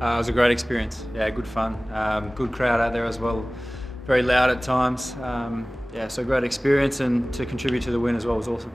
Uh, it was a great experience. Yeah, good fun. Um, good crowd out there as well. Very loud at times. Um, yeah, so great experience and to contribute to the win as well was awesome.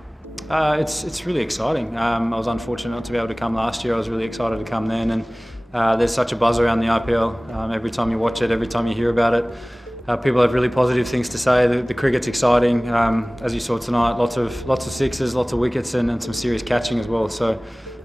Uh, it's it's really exciting. Um, I was unfortunate not to be able to come last year. I was really excited to come then, and uh, there's such a buzz around the IPL. Um, every time you watch it, every time you hear about it, uh, people have really positive things to say. The, the cricket's exciting, um, as you saw tonight. Lots of lots of sixes, lots of wickets, and, and some serious catching as well. So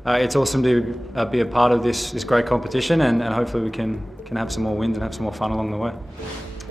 uh, it's awesome to uh, be a part of this this great competition, and, and hopefully we can can have some more wins and have some more fun along the way.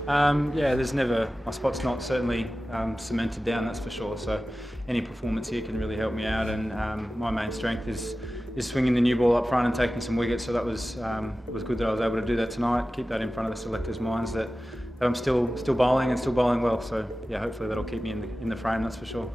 Um, yeah, there's never my spot's not certainly um, cemented down. That's for sure. So any performance here can really help me out, and um, my main strength is is swinging the new ball up front and taking some wickets. So that was um, was good that I was able to do that tonight. Keep that in front of the selectors' minds that, that I'm still still bowling and still bowling well. So yeah, hopefully that'll keep me in the in the frame. That's for sure.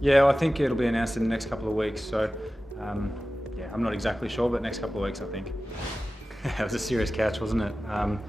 Yeah, I think it'll be announced in the next couple of weeks. So um, yeah, I'm not exactly sure, but next couple of weeks I think. it was a serious catch, wasn't it? Um,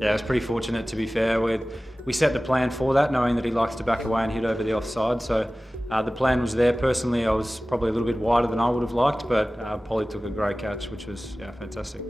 yeah, I was pretty fortunate to be fair. we we set the plan for that, knowing that he likes to back away and hit over the offside. So uh, the plan was there. Personally, I was probably a little bit wider than I would have liked, but uh, Polly took a great catch, which was yeah fantastic.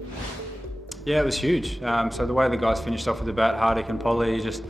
Yeah, it was huge. Um, so the way the guys finished off with the bat, Hardik and Polly, just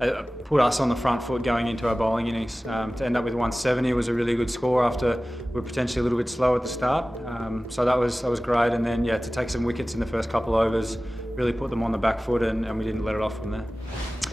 uh, put us on the front foot going into our bowling innings. Um, to end up with 170 was a really good score after we were potentially a little bit slow at the start. Um, so that was that was great. And then yeah, to take some wickets in the first couple overs, really put them on the back foot, and, and we didn't let it off from there.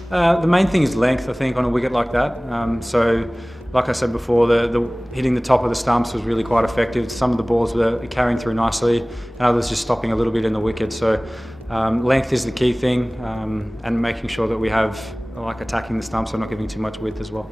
Uh, the main thing is length, I think, on a wicket like that. Um, so like I said before, the, the, hitting the top of the stumps was really quite effective. Some of the balls were carrying through nicely, and others just stopping a little bit in the wicket. So um, length is the key thing, um, and making sure that we have like attacking the stumps, so not giving too much width as well.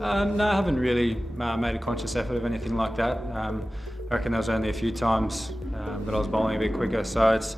Um, no, I haven't really uh, made a conscious effort of anything like that. Um, I reckon there was only a few times um, that I was bowling a bit quicker, so it's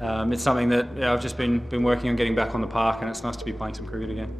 um, it's something that yeah, I've just been been working on getting back on the park, and it's nice to be playing some cricket again.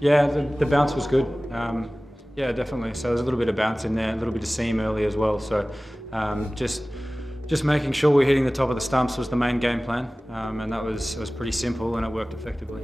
Yeah, the, the bounce was good. Yeah, definitely. So there's a little bit of bounce in there, a little bit of seam early as well. So just just making sure we're hitting the top of the stumps was the main game plan, um, and that was was pretty simple and it worked effectively.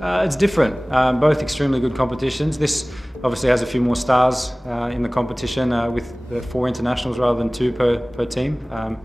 Uh, it's different. Um, both extremely good competitions. This obviously has a few more stars uh, in the competition uh, with four internationals rather than two per per team. Um,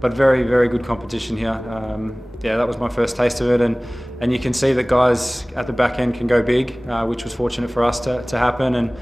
but very, very good competition here. Um, yeah, that was my first taste of it, and and you can see that guys at the back end can go big, uh, which was fortunate for us to, to happen, and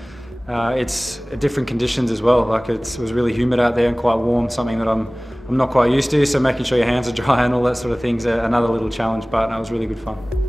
uh, it's different conditions as well. Like it was really humid out there and quite warm, something that I'm I'm not quite used to. So making sure your hands are dry and all that sort of things, another little challenge, but it was really good fun.